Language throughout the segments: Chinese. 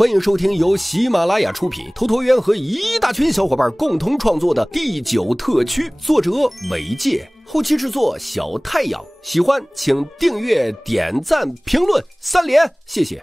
欢迎收听由喜马拉雅出品，头陀渊和一大群小伙伴共同创作的第九特区，作者韦介，后期制作小太阳。喜欢请订阅、点赞、评论三连，谢谢。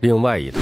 另外一头，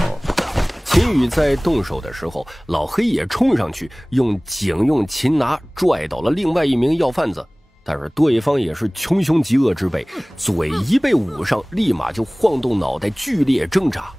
秦宇在动手的时候，老黑也冲上去，用警用擒拿拽倒了另外一名要贩子。但是对方也是穷凶极恶之辈，嘴一被捂上，立马就晃动脑袋，剧烈挣扎。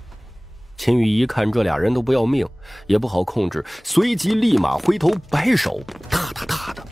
秦宇一看这俩人都不要命，也不好控制，随即立马回头摆手，哒哒哒的。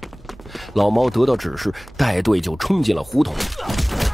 老猫得到指示，带队就冲进了胡同。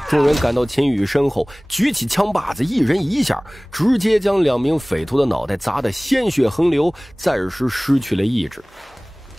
众人赶到秦宇身后，举起枪把子，一人一下，直接将两名匪徒的脑袋砸得鲜血横流，暂时失去了意志。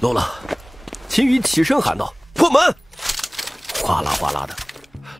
漏了！秦宇起身喊道：“破门！”哗啦哗啦的，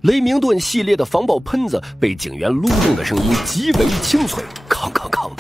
雷明顿系列的防爆喷子被警员撸动的声音极为清脆，哐哐哐，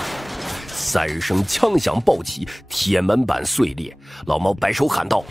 三声枪响爆起，铁门板碎裂。老猫摆手喊道：“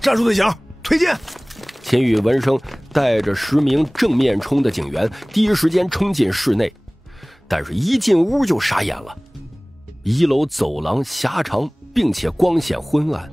战术队形，推进！”秦宇闻声，带着十名正面冲的警员，第一时间冲进室内，但是一进屋就傻眼了。一楼走廊狭长，并且光线昏暗。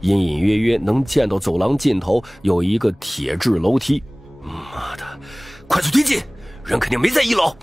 隐隐约约能见到走廊尽头有一个铁质楼梯，妈的，快速推进！人肯定没在一楼。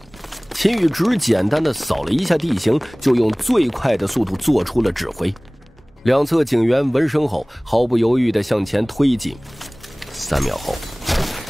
秦宇只简单的扫了一下地形，就用最快的速度做出了指挥。两侧警员闻声后，毫不犹豫的向前推进。三秒后，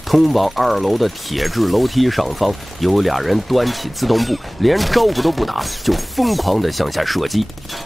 通往二楼的铁质楼梯上方有俩人端起自动步，连招呼都不打，就疯狂的向下射击。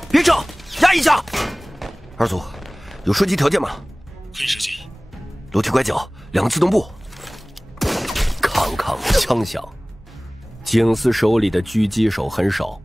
别撤，压一下。二组。有射击条件吗？可以射击。楼梯拐角，两个自动步。康康枪响。警司手里的狙击手很少，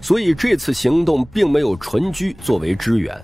所以这次行动并没有纯狙作为支援。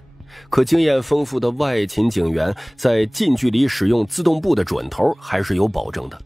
可经验丰富的外勤警员在近距离使用自动步的准头还是有保证的。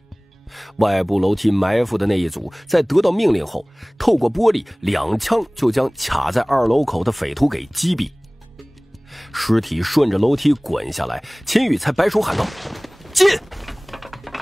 外部楼梯埋伏的那一组在得到命令后，透过玻璃两枪就将卡在二楼口的匪徒给击毙。尸体顺着楼梯滚下来，秦宇才摆手喊道：“进！”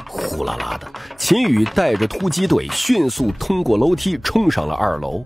呼啦啦的，秦宇带着突击队迅速通过楼梯冲上了二楼。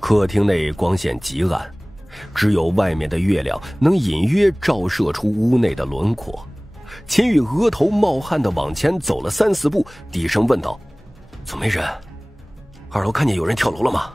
客厅内光线极暗，只有外面的月亮能隐约照射出屋内的轮廓。秦宇额头冒汗的往前走了三四步，低声问道：“怎么没人？二楼看见有人跳楼了吗？”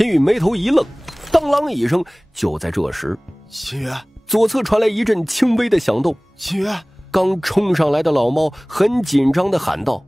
秦宇眉头一愣，当啷一声，就在这时，秦宇左侧传来一阵轻微的响动。秦宇刚冲上来的老猫很紧张的喊道：“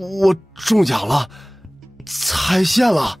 我中奖了，踩线了。”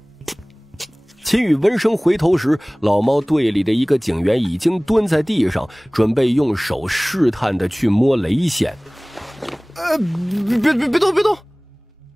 秦宇闻声回头时，老猫队里的一个警员已经蹲在地上，准备用手试探的去摸雷线。呃，别别别别动别动，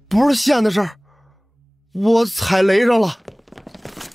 不是线的事儿。我踩雷上了！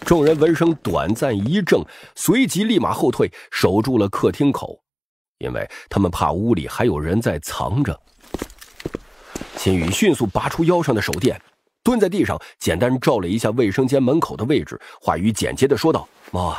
众人闻声短暂一怔，随即立马后退，守住了客厅口，因为他们怕屋里还有人在藏着。秦宇迅速拔出腰上的手电，蹲在地上，简单照了一下卫生间门口的位置，话语简洁的说道：“猫，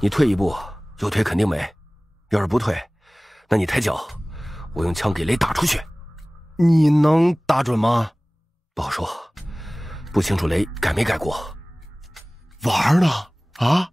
你退一步，右腿肯定没；要是不退，那你抬脚，我用枪给雷打出去。你能打准吗？不好说。”不清楚雷改没改过，玩呢啊？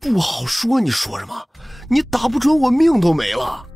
不好说，你说什么？你打不准，我命都没了。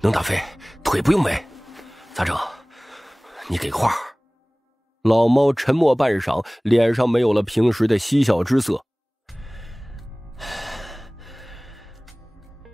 能打飞，腿不用没，咋整？你给个话。老猫沉默半晌，脸上没有了平时的嬉笑之色。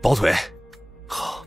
保腿，好，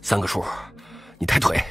三个数，你抬腿，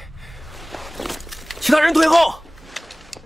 其他人退后，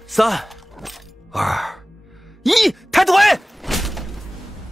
三。二，一，抬腿！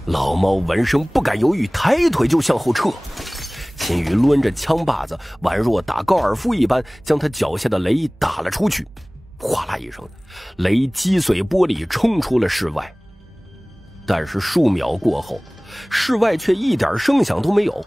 老猫闻声不敢犹豫，抬腿就向后撤。秦宇抡着枪把子，宛若打高尔夫一般，将他脚下的雷打了出去。哗啦一声，雷击碎玻璃，冲出了室外。但是数秒过后，室外却一点声响都没有。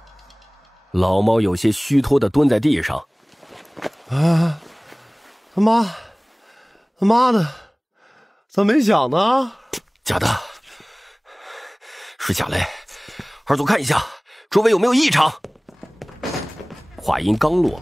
老猫有些虚脱的蹲在地上。啊！他妈！他妈的！怎么没响呢？假的，是假雷。二组看一下，周围有没有异常。话音刚落，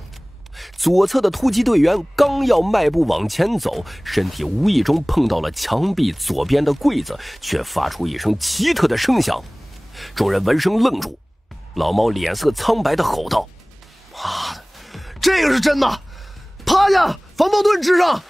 左侧的突击队员刚要迈步往前走，身体无意中碰到了墙壁左边的柜子，却发出一声奇特的声响。众人闻声愣住，老猫脸色苍白的吼道：“妈的，这个是真的！趴下，防爆盾支上！”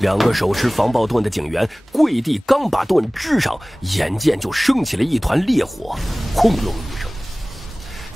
两个手持防爆盾的警员跪地，刚把盾支上，眼见就升起了一团烈火，轰隆一声，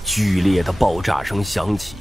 剧烈的爆炸声响起。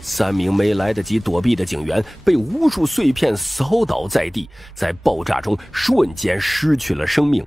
三名没来得及躲避的警员被无数碎片扫倒在地，在爆炸中瞬间失去了生命，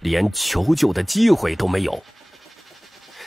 连求救的机会都没有。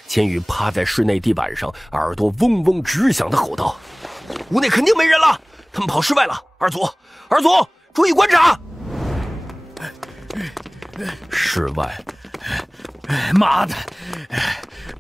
千羽趴在室内地板上，耳朵嗡嗡直响的吼道：“屋内肯定没人了，他们跑室外了。二组，二组，注意观察。”室外，妈的，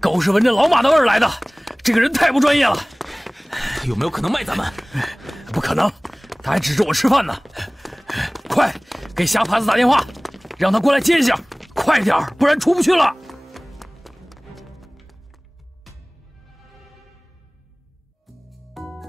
狗是闻着老马的味儿来的，这个人太不专业了。有没有可能卖咱们？不可能，他还指着我吃饭呢。快给瞎耙子打电话，让他过来接一下，快点不然出不去了。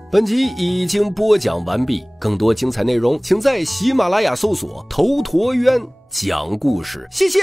本集已经播讲完毕，更多精彩内容，请在喜马拉雅搜索“头陀渊讲故事”。谢谢。